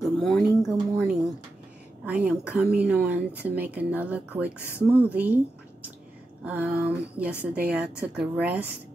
Good morning, good morning. I am coming on to make another quick smoothie. Um, yesterday I took a rest.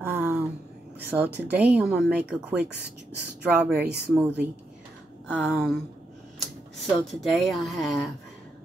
Um, so today I'm going to make a quick st strawberry smoothie. Um, so today I have,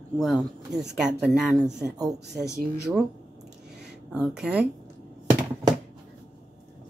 well, it's got bananas and oats as usual. Okay.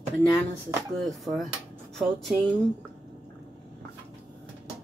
Bananas is good for protein.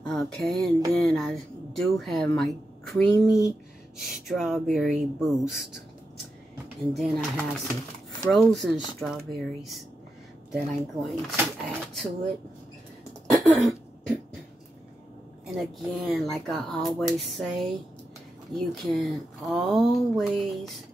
Okay, and then I do have my creamy strawberry boost. And then I have some frozen strawberries that I'm going to add to it. and again, like I always say, you can always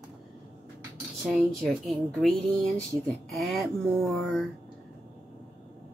change your ingredients. You can add more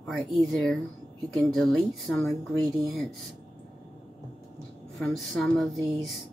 or either you can delete some ingredients from some of these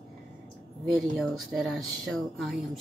videos that I show I am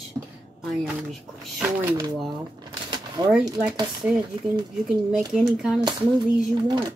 I am showing you all. Or like I said you can you can make any kind of smoothies you want.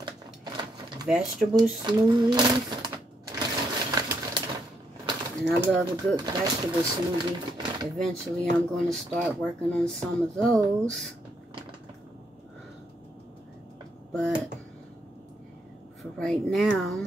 Vegetable smoothies. And I love a good vegetable smoothie. Eventually I'm going to start working on some of those. But for right now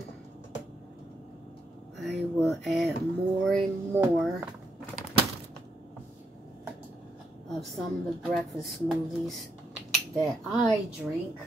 I will add more and more of some of the breakfast smoothies that I drink.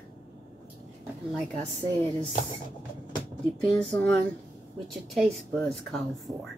And like I said, it depends on what your taste buds call for.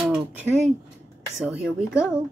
Okay, so here we go.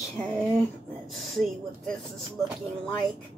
Okay, let's see what this is looking like.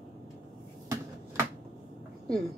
Hmm.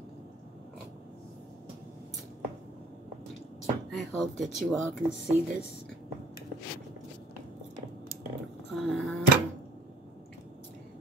I hope that you all can see this. Uh,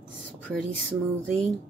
it's pretty smoothie.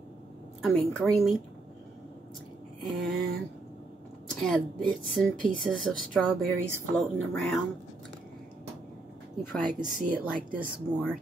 I mean creamy. And have bits and pieces of strawberries floating around. You probably can see it like this more.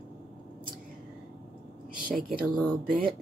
Shake it a little bit.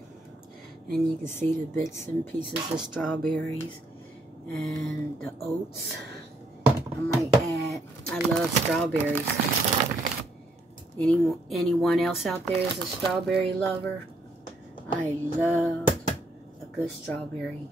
And you can see the bits and pieces of strawberries and the oats. I might add, I love strawberries. Any, anyone else out there is a strawberry lover? I love a good strawberry.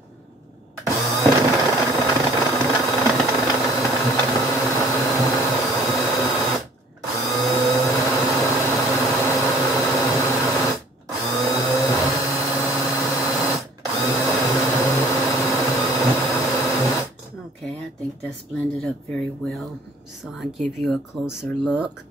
Okay, I that's blended up very well. So I'll give you a closer look.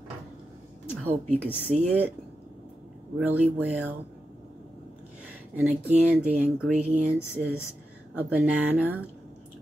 I hope you can see it really well. And again, the ingredients is a banana,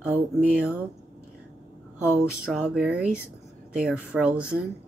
oatmeal, whole strawberries. They are frozen.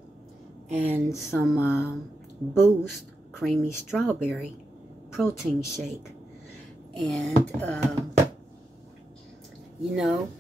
And some uh, Boost Creamy Strawberry Protein Shake. And, uh, you know,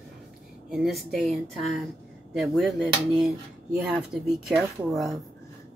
in this day and time that we're living in, you have to be careful of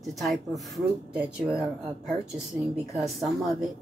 the type of fruit that you are, purchasing because some of it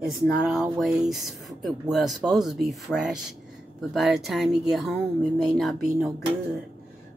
is not always, well, supposed to be fresh, but by the time you get home, it may not be no good.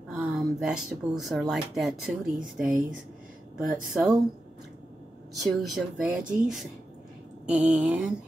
Um, vegetables are like that too these days. But so, choose your veggies and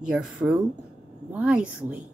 your fruit wisely.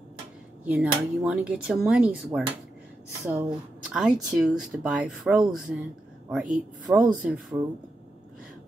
You know, you want to get your money's worth. So I choose to buy frozen or eat frozen fruit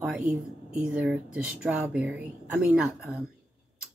or e either the strawberry. I mean, not um,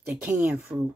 the canned fruit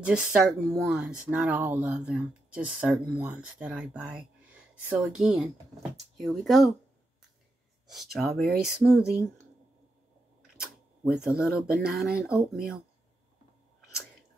just certain ones, not all of them, just certain ones that I buy. So again, here we go. Strawberry smoothie with a little banana and oatmeal.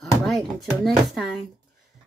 All right, until next time,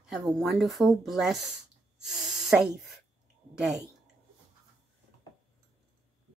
have a wonderful, blessed, safe day.